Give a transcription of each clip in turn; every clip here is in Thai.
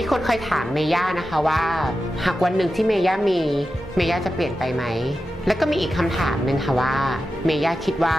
มีคนเคยถามเมย่านะคะว่า หากวันหนึ่งที่เมย่ามี เมย่าจะเปลี่ยนไปไหม แล้วก็มีอีกคำถามหนึ่งค่ะว่า เมย่าคิดว่า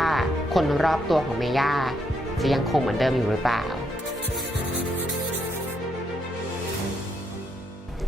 คนรอบตัวของเมย่าจะยังคงเหมือนเดิมอยู่หรือเปล่า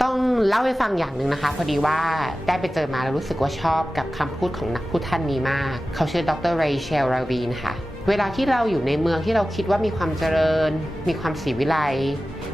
ต้องเล่าให้ฟังอย่างหนึ่งนะคะ พอดีว่าได้ไปเจอมาแล้วรู้สึกว่าชอบกับคำพูดของนักพูดท่านนี้มาก เขาชื่อดรเรเชลราวีนค่ะ เวลาที่เราอยู่ในเมืองที่เราคิดว่ามีความเจริญ มีความสีวิไล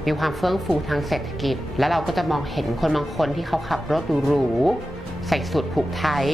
มีความเฟื่องฟูทางเศรษฐกิจ แล้วเราก็จะมองเห็นคนบางคนที่เขาขับรถหรูๆใส่สูทผูกไทย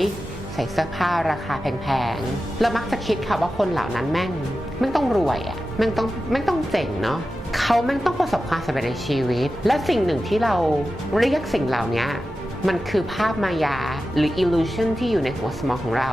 ใส่เสื้อผ้าราคาแพงๆเรามักจะคิดค่ะว่าคนเหล่านั้นแม่งแม่งต้องรวยอะ่ะแม่งต้องแม่งต้องเจ๋งเนาะเขาแม่งต้องประสบความสำเร็จในชีวิต และสิ่งหนึ่งที่เราเรียกสิ่งเหล่านี้มันคือภาพมายาหรือ illusion ที่อยู่ในหัวสมองของเรา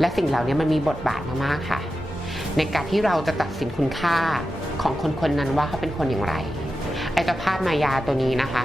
และสิ่งเหล่านี้มันมีบทบาทมากๆค่ะ ในการที่เราจะตัดสินคุณค่าของคนคนนั้นว่าเขาเป็นคนอย่างไร ไอ้เจ้าภาพมายาตัวนี้นะคะ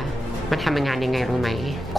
มันทำงานยังไงรู้ไหม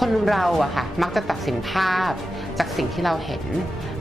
คนเราอะค่ะ มักจะตัดสินภาพจากสิ่งที่เราเห็น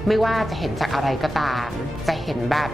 ไม่ว่าจะเห็นจากอะไรก็ตาม จะเห็นแบบ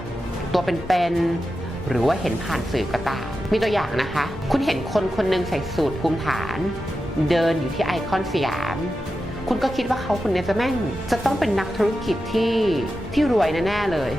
ตัวเป็นๆหรือว่าเห็นผ่านสื่อก็ตาม มีตัวอย่างนะคะ คุณเห็นคนคนหนึงใส่สูทภูมิฐาน เดินอยู่ที่ไอคอนสยาม คุณก็คิดว่าเขาคนนี้จะแม่งจะต้องเป็นนักธุรกิจที่ที่รวยแน่ๆเลย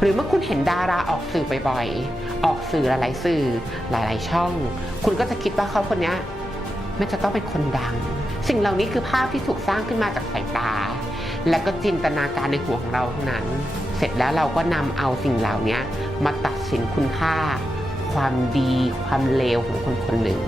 หรือเมื่อคุณเห็นดาราออกสื่อบ่อยๆ ออกสื่อหลายๆสื่อหลาย ๆ ช่อง คุณก็จะคิดว่าเขาคนนี้มันจะต้องเป็นคนดัง สิ่งเหล่านี้คือภาพที่ถูกสร้างขึ้นมาจากสายตา และก็จินตนาการในหัวของเราเท่านั้น เสร็จแล้วเราก็นำเอาสิ่งเหล่านี้มาตัดสินคุณค่า ความดี ความเลวของคนคนหนึ่ง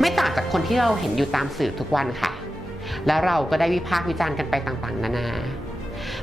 ไม่ต่างจากคนที่เราเห็นอยู่ตามสื่อทุกวันค่ะ แล้วเราก็ได้วิพากษ์วิจารณ์กันไปต่างๆ นานา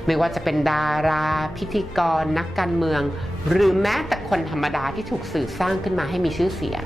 ไม่ว่าจะเป็นดารา พิธีกร นักการเมือง หรือแม้แต่คนธรรมดาที่ถูกสื่อสร้างขึ้นมาให้มีชื่อเสียง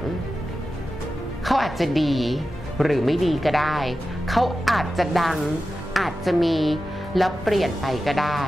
เขาอาจจะดีหรือไม่ดีก็ได้ เขาอาจจะดังอาจจะมีแล้วเปลี่ยนไปก็ได้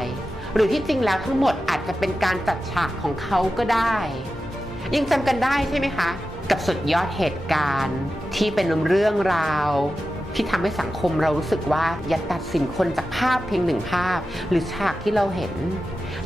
หรือที่จริงแล้วทั้งหมดอาจจะเป็นการจัดฉากของเขาก็ได้ ยังจำกันได้ใช่ไหมคะ กับสุดยอดเหตุการณ์ที่เป็นเรื่องราว ที่ทำให้สังคมเรารู้สึกว่าอย่าตัดสินคนจากภาพเพียงหนึ่งภาพ หรือฉากที่เราเห็น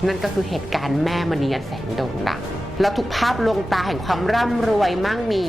นั่นก็คือเหตุการณ์แม่มณีอันแสงโด่งดังแล้วทุกภาพลงตาแห่งความร่ำรวยมั่งมี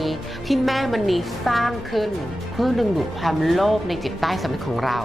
ที่แม่มณีสร้างขึ้น เพื่อดึงดูดความโลภในจิตใต้สำนึกของเรา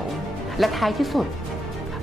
และท้ายที่สุด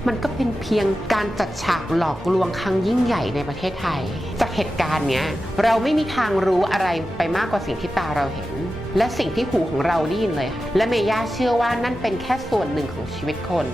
มันก็เป็นเพียงการจัดฉากหลอกลวงครั้งยิ่งใหญ่ในประเทศไทย จากเหตุการณ์เนี้ยเราไม่มีทางรู้อะไรไปมากกว่าสิ่งที่ตาเราเห็น และสิ่งที่หูของเราได้ยินเลยค่ะและเมย่าเชื่อว่านั่นเป็นแค่ส่วนหนึ่งของชีวิตคน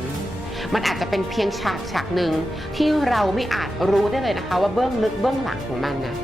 มันอาจจะเป็นเพียงฉากฉากหนึ่งที่เราไม่อาจรู้ได้เลยนะคะ ว่าเบื้องลึกเบื้องหลังของมันนะ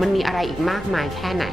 มันมีอะไรอีกมากมายแค่ไหน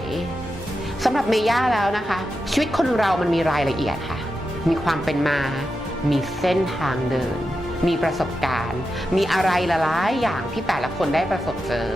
สำหรับเมย่าแล้วนะคะ ชีวิตคนเรามันมีรายละเอียดค่ะ มีความเป็นมา มีเส้นทางเดิน มีประสบการณ์ มีอะไรหลายอย่างที่แต่ละคนได้ประสบเจอ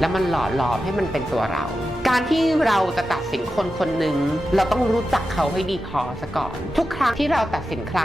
แล้วมันหล่อหลอมให้มันเป็นตัวเรา การที่เราจะตัดสินคนคนหนึ่งเราต้องรู้จักเขาให้ดีพอซะก่อน ทุกครั้งที่เราตัดสินใคร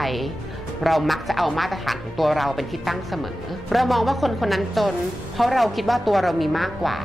เรามักจะเอามาตรฐานของตัวเราเป็นที่ตั้งเสมอ เรามองว่าคนคนนั้นจน เพราะเราคิดว่าตัวเรามีมากกว่า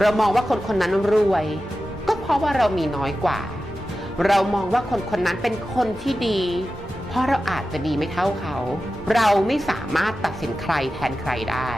เรามองว่าคนคนนั้นรวย ก็เพราะว่าเรามีน้อยกว่า เรามองว่าคนคนนั้นเป็นคนที่ดี ราะเราอาจจะดีไม่เท่าเขา เราไม่สามารถตัดสินใครแทนใครได้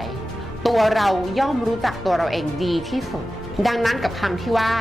ตัวเราย่อมรู้จักตัวเราเองดีที่สุด ดังนั้นกับคำที่ว่า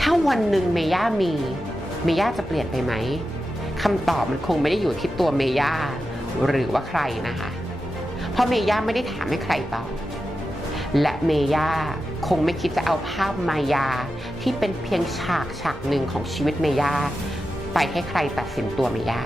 ถ้าวันหนึ่งเมย่ามีเมย่าจะเปลี่ยนไปไหมคำตอบมันคงไม่ได้อยู่ที่ตัวเมย่าหรือว่าใครนะคะ เพราะเมย่าไม่ได้ถามให้ใครตอบและเมย่าคงไม่คิดจะเอาภาพมายาที่เป็นเพียงฉากฉากหนึ่งของชีวิตเมย่าไปให้ใครตัดสินตัวเมย่า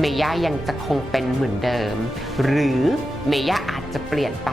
เมย่ายังจะคงเป็นเหมือนเดิม หรือเมย่าอาจจะเปลี่ยนไป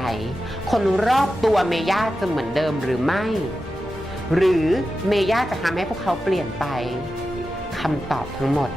คนรอบตัวเมย่าจะเหมือนเดิมหรือไม่ หรือเมย่าจะทำให้พวกเขาเปลี่ยนไปคำตอบทั้งหมด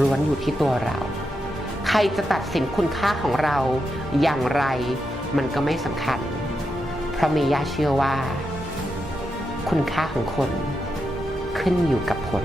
ล้วนอยู่ที่ตัวเรา ใครจะตัดสินคุณค่าของเราอย่างไรมันก็ไม่สำคัญ เพราะเมย่าเชื่อว่า คุณค่าของคนขึ้นอยู่กับผล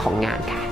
ของงานค่ะ